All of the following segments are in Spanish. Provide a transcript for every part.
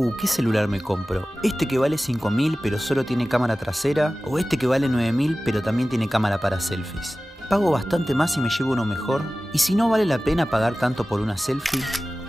Uh, ¿qué celular me compro? ¿Este que vale 5000 pero solo tiene cámara trasera? ¿O este que vale 9000 pero también tiene cámara para selfies? ¿Pago bastante más y me llevo uno mejor? ¿Y si no vale la pena pagar tanto por una selfie?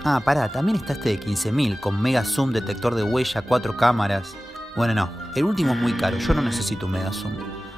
Ah, pará, también está este de 15000 con mega zoom, detector de huella, cuatro cámaras. Bueno, no, el último es muy caro, yo no necesito un mega zoom.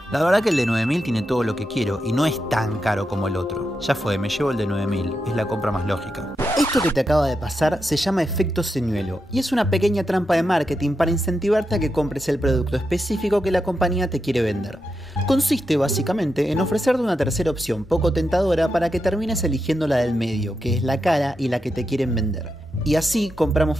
La verdad que el de 9000 tiene todo lo que quiero y no es tan caro como el otro. Ya fue, me llevo el de 9000, es la compra más lógica. Esto que te acaba de pasar se llama efecto señuelo y es una pequeña trampa de marketing para incentivarte a que compres el producto específico que la compañía te quiere vender. Consiste básicamente en ofrecerte una tercera opción poco tentadora para que termines eligiendo la del medio, que es la cara y la que te quieren vender. Y así compramos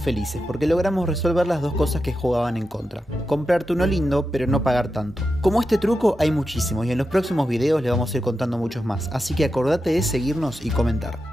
felices, porque logramos resolver las dos cosas que jugaban en contra. Comprarte uno lindo, pero no pagar tanto. Como este truco hay muchísimos y en los próximos videos le vamos a ir contando muchos más, así que acordate de seguirnos y comentar.